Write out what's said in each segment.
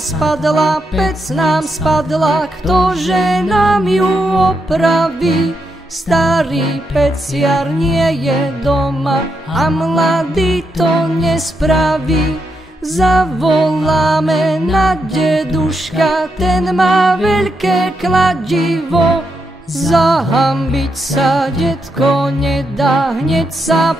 spadla, pec nám spadla, ktože nám ju opraví? Starý peciar nie je doma a mladý to nespraví. Zavoláme na deduška, ten má veľké kladivo. Zahambiť sa, detko, nedá, hneď sa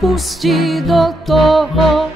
pustí do toho.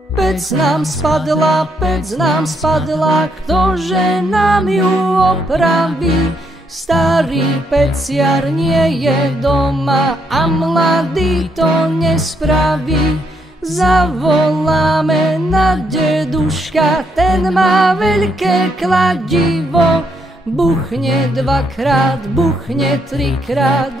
Pec nám spadla, pec nám spadla, ktože nám ju opraví? Starý peciar nie je doma a mladý to nespraví. Zavoláme na deduška, ten má veľké kladivo. Buchne dvakrát, buchne trikrát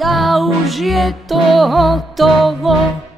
a už je to hotovo.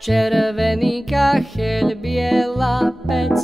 Červený kacheľ, biela pec,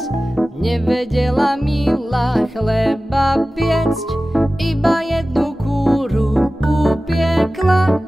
nevedela milá chleba piecť, iba jednu kúru upiekla,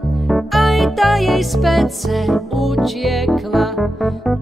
aj tá jej z pece utiekla.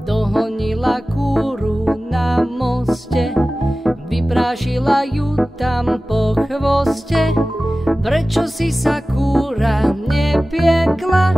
Dohonila kúru na moste, vyprášila ju tam po chvoste, prečo si sa kúra nepiekla?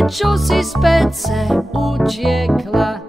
Prečo si z pece utiekla?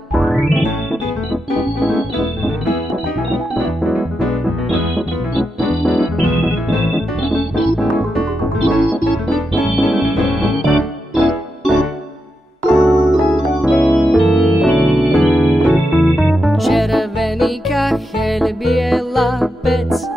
Červený kacheľ, biela pec,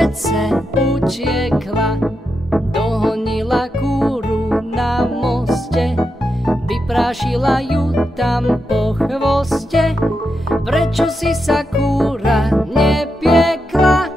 pece utiekla, dohonila kúru na moste, vyprášila ju tam po chvoste. Prečo si sa kúra nepiekla,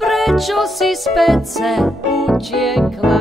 prečo si z pece utiekla?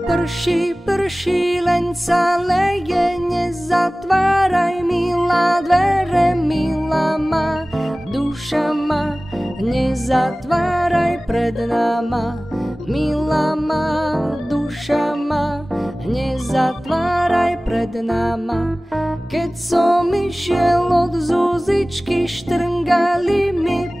Prší, prší, len sa leje, nezatváraj, milá, dvere, milá ma, duša ma, nezatváraj pred náma, milá ma, duša ma, nezatváraj pred náma. Keď som išiel od Zuzičky, štrngali mi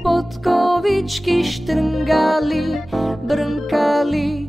podkovičky, štrngali, brnkali,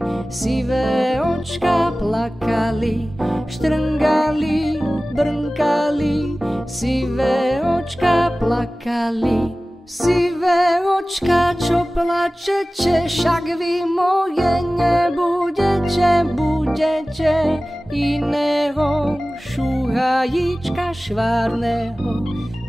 sivé očka plakali, štrngali, brnkali, sivé očka plakali. Sivé očka, čo plačete, však vy moje nebudete, budete iného šuhajíčka švárneho.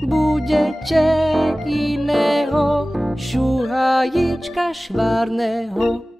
Budete iného šuhajíčka švárneho.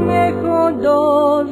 nech ho do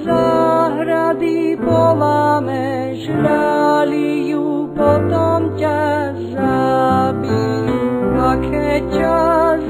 záhrady poláme, žrali ju, potom ťa zabijú. A keď ťa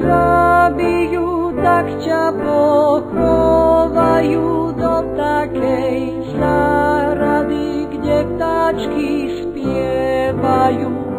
zabijú, tak ťa pochovajú do takej záhrady, kde vtáčky spievajú.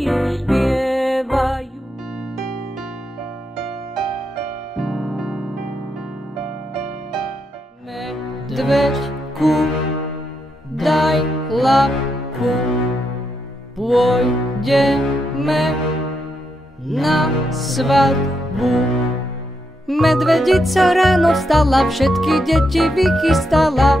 Vstala, všetky deti vychystala.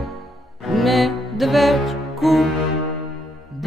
Medveďku,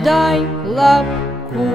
daj labku,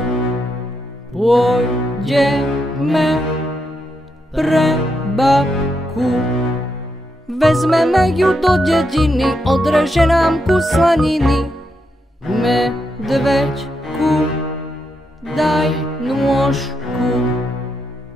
pôjdeme pre babku. Vezmeme ju do dediny, odreže nám kus slaniny. Medveďku, daj nôžku,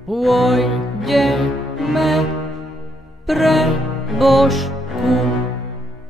pôjdeme pre božku.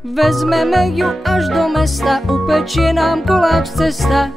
Vezmeme ju až do mesta, upečie nám koláč cesta.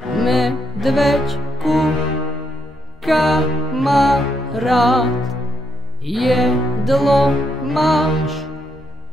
Medveďku, kamarát, jedlo máš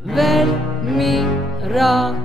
veľmi rád.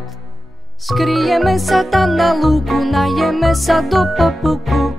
Skrijeme sa tam na lúku, najeme sa do popuku.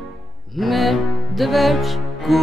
Medveďku,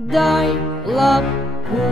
daj labku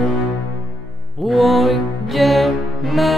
pôjdeme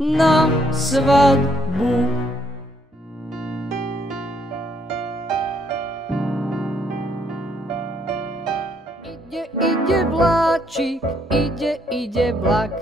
na svadbu. Ide, ide vláčik, ide, ide vlak.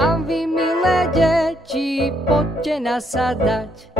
A vy, milé deti, poďte nasadať.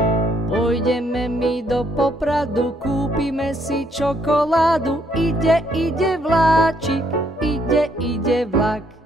Pôjdeme my do Popradu, kúpime si čokoládu. Ide, ide vláčik, ide, ide vlak.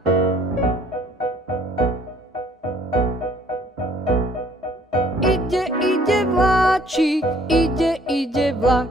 Vláčik, ide, ide vlak.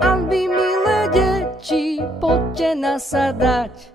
A vy, milé deti, poďte nasadať.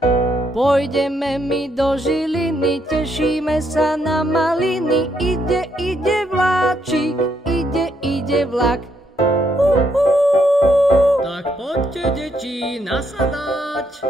Pôjdeme my do Žiliny, tešíme sa na maliny. Ide, ide vláčik, ide, ide vlak. Tak poďte, deti, nasadať.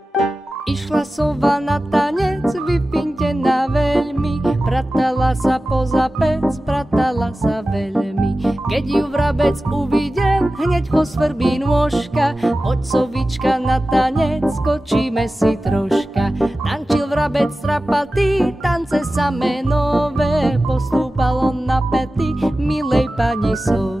Sova na tanec, vypintená veľmi, pratala sa poza pec, pratala sa veľmi. Keď ju vrabec uvidel, hneď ho svrbí nôžka, otcovička na tanec, skočíme si troška. Tančil vrabec strapatý, tance samé nové, postúpal on na pety, milej pani sove.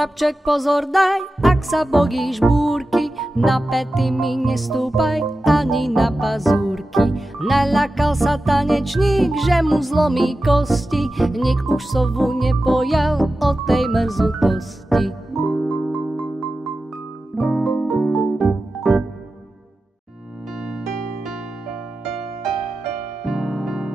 Vrabček, pozor, daj, ak sa bojíš búrky, na pety mi nestúpaj ani na pazúrky. Naľakal sa tanečník, že mu zlomí kosti, nech už sovu nepojal o tej mrzutosti.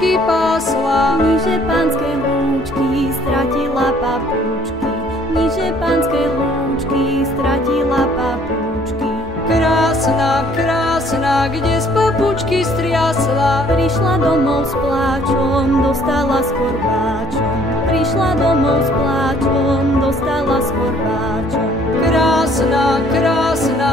Úzky pásla? Níže pánske lúčky stratila papučky. Níže pánske lúčky stratila papučky. Krásna, krásna, kde z papučky striasla? Prišla domov s pláčom, dostala s korbáčom. Prišla domov s pláčom, dostala s korbáčom. Krásna, krásna,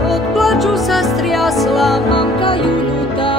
od plaču sa striasla, mamka ju ľutala,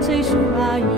最舒服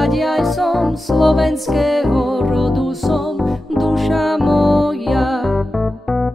som, stadi aj som, slovenského rodu som, duša moja.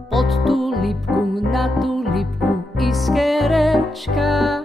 Pod tú lipku, na tú lipku, iskerečka,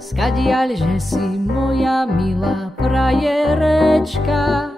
skadiaľ, že si moja milá frajerečka.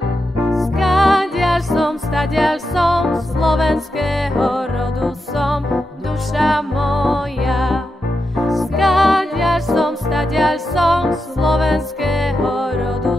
Skadiaľ som, stadiaľ som, slovenského rodu som, duša moja. Skadiaľ som, stadiaľ som, slovenského rodu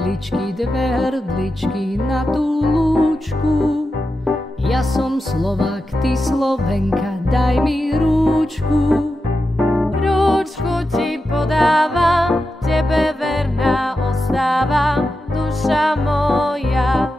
tej jedličky dve hrdličky na tú lúčku. Ja som Slovak, ty Slovenka, daj mi rúčku. Rúčku ti podávam, tebe verná ostávam, duša moja.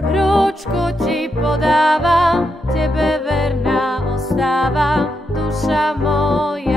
Rúčku ti podávam, tebe verná ostávam, duša moja.